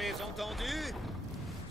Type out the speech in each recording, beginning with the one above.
avez entendu?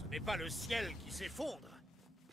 Ce n'est pas le ciel qui s'effondre,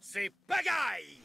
c'est pagaille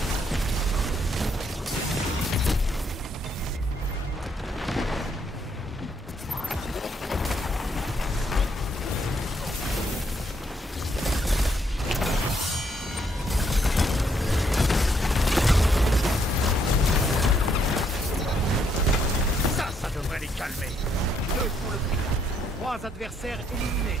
Trois adversaires éliminés.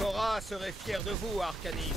Cora serait fier de vous, Arcanis.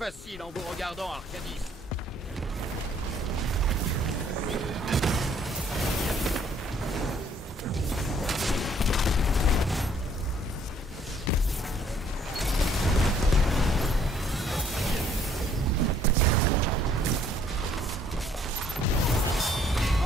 Facile en vous regardant, Arcanis.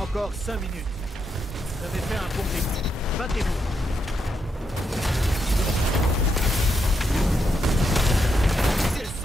Encore cinq minutes. Vous avez fait un bon début. Battez-vous.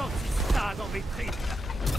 J'ai senti ça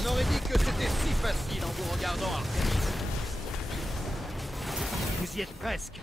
On aurait dit que c'était si facile en vous regardant, Arcanis. Vous y êtes presque.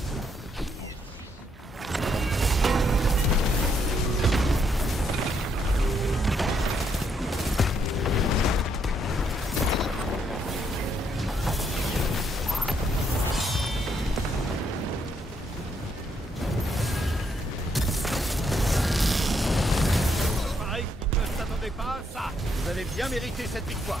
Bien mérité cette victoire.